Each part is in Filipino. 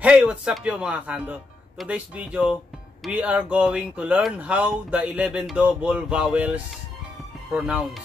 Hey, what's up yo mga kando? Today's video, we are going to learn how the 11 double vowels pronounce.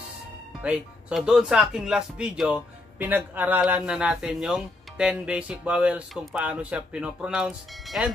Okay? So doon sa aking last video, pinag-aralan na natin yung 10 basic vowels kung paano siya pinopronounce and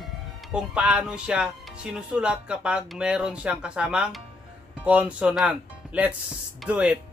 kung paano siya sinusulat kapag meron siyang kasamang consonant. Let's do it!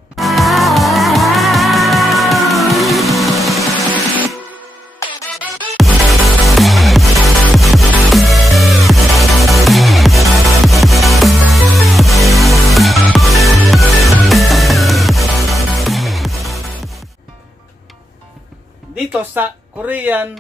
Korean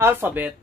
alphabet,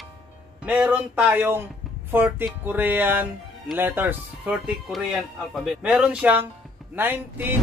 meron tayong 40 Korean letters, 40 Korean alphabet. Meron siyang 19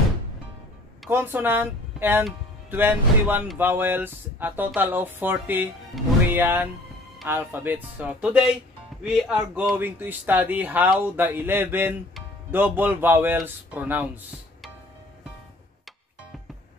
consonant and 21 vowels, a total of 40 Korean alphabets. So today, we are going to study how the 11 double vowels pronounce.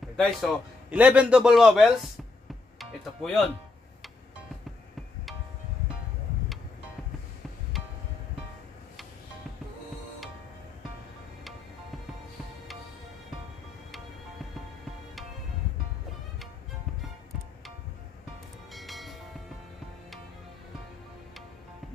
Okay, guys, so 11 double vowels ito po yun.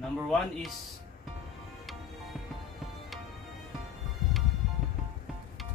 Number one is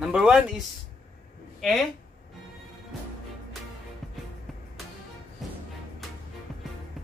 Number one is E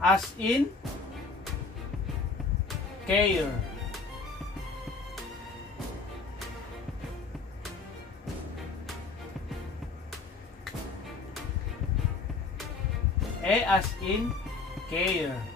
as in care. A as in care.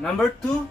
Number two,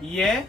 yeah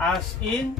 as in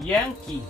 Yankee.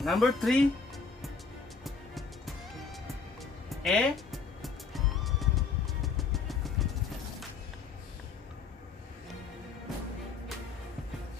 Number three, E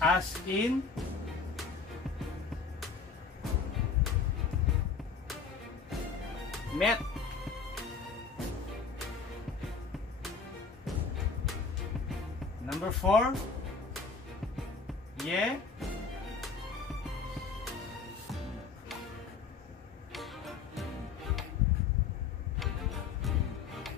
as in met. Number four, yeah.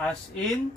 As in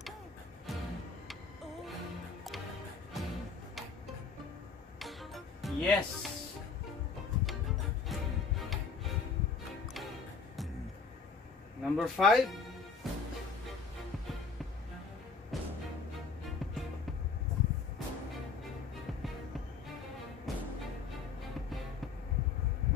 yes. Number five.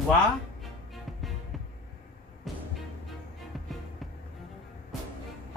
Wa.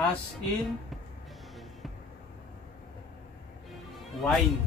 As in wine.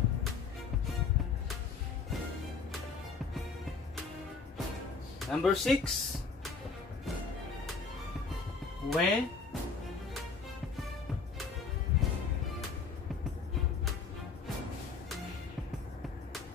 Number six. Where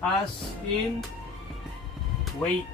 as in wait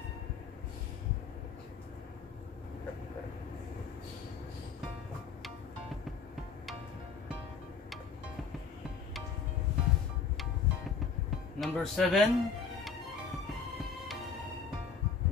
number seven.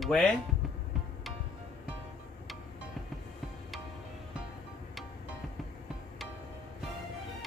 Where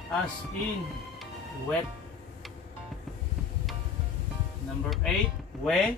as in wet. Number 8, where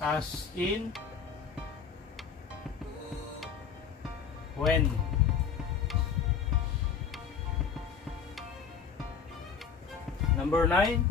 as in when number 9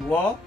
wo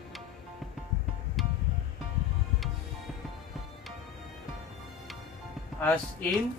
as in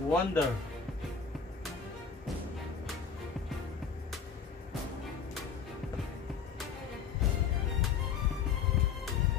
wonder.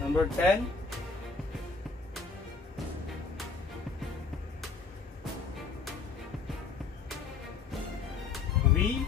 Number 10. We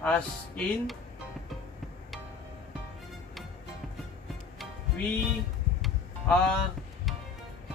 as in? We are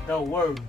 the world.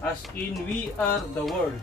As in we are the world.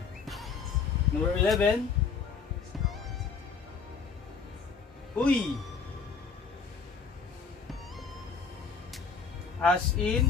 Number 11 Uy as in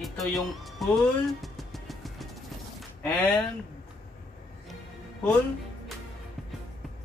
ito yung pull and pull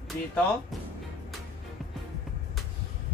dito.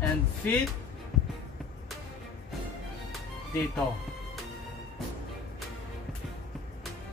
And fit dito.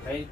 Okay?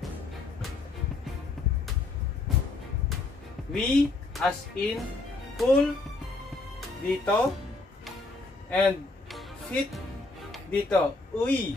We as in pull dito and fit dito uy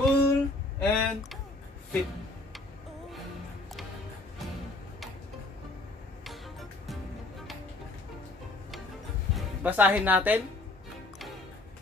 pull and fit. Basahin natin.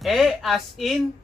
E as in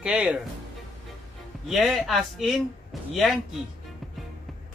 care. Ye as in Yankee.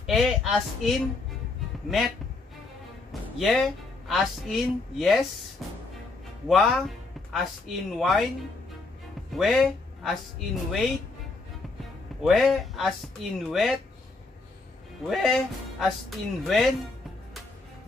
E as in met. Ye as in yes. Wa as in wine. We as in wait we as in wet, we as in when,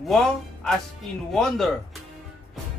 wo as in wonder,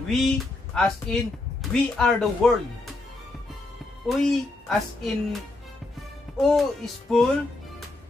we as in we are the world, we as in u is full,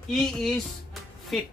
e is fit.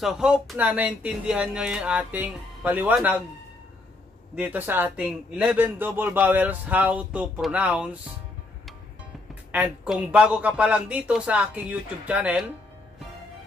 So hope na naintindihan nyo yung ating paliwanag dito sa ating 11 double vowels how to pronounce And kung bago ka pa lang dito sa aking YouTube channel,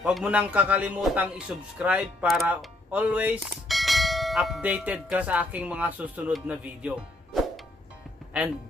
huwag mo nang kakalimutang i-subscribe para always updated ka sa aking mga susunod na video. And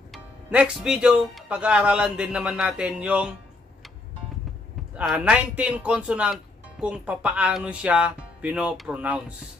next video, pag-aaralan din naman natin yung uh, ah, 19 consonant kung papaano siya pino-pronounce.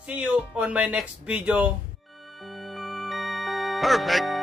See you on my next video. Perfect.